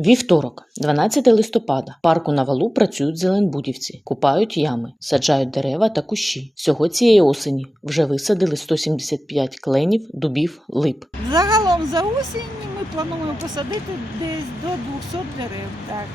Вівторок, 12 листопада. В Парку на валу працюють зеленбудівці, купають ями, саджають дерева та кущі. Всього цієї осені вже висадили 175 кленів, дубів, лип. Загалом за осінь ми плануємо посадити десь до 200 дерев. Так.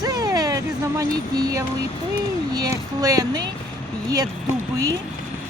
Це різноманітні є липи, є клени, є дуби.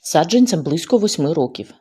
Саджанцям близько 8 років.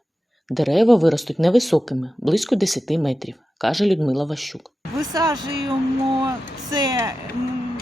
Дерева виростуть невисокими, близько 10 метрів, каже Людмила Ващук. Висаджуємо це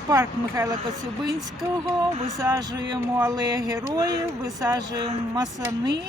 парк Михайла Коцюбинського, висаджуємо алеї героїв, висаджуємо масани.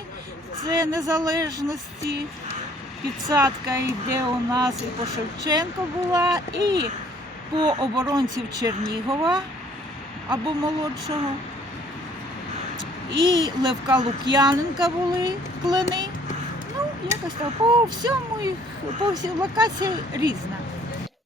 Це незалежності. Підсадка йде у нас і по Шевченко була, і по оборонців Чернігова або молодшого. І Левка Лук'яненка були клени. Ну, якось так. По всьому їх, по всій локації різна.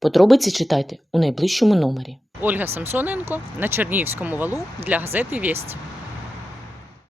Подробиці читайте у найближчому номері. Ольга Самсоненко на Чернігівському валу для газети Вість.